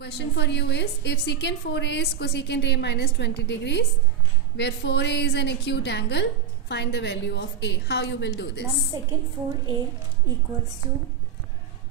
Question for you is if secant 4a is cosecant a minus 20 degrees where 4a is an acute angle find the value of a how you will do this? Ma'am, second 4a equals to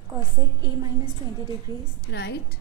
cosec a minus 20 degrees. right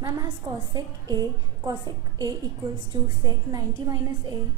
Ma'am, as cosec a, cosec a equals to sec 90 minus a.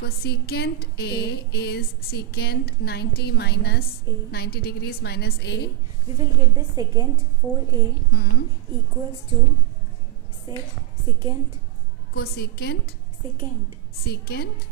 cosecant a A. is secant 90 minus A. 90 degrees minus a We will get the secant 4a hmm. equals to sec secant cosecant secant secant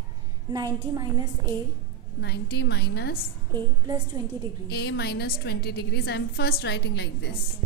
90 minus a 90 minus a plus 20 degrees. a minus 20 degrees i'm first writing like this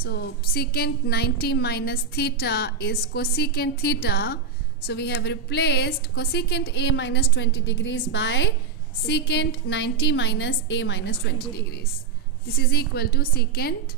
So secant 90 minus theta is cosecant theta. So we have replaced cosecant A minus 20 degrees by secant 90 minus A minus 20 degrees. This is equal to secant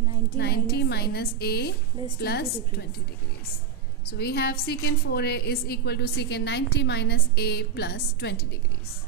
90, 90 minus A plus plus 20 20 degrees. So we have secant 4A is equal to secant 90 minus A plus 20 degrees.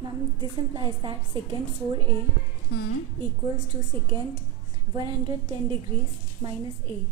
Ma'am, this implies that secant 4a Hmm. equals to secant 110 degrees minus a.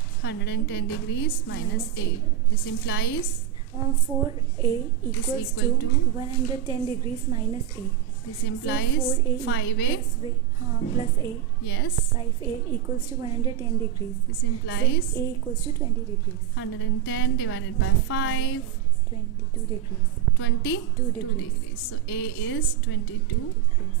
110 degrees minus A. This implies Uh, 4a equals equal to, to 110 degrees minus a. this So implies 4a 5A. plus, uh, plus a. Yes. 5a equals to 110 degrees. This So implies a equals to 20 degrees. 110 divided by 5, 22 degrees. 22 Two degrees. degrees. So A is 22 degrees.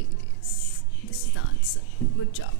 degrees. This is the answer. Good job.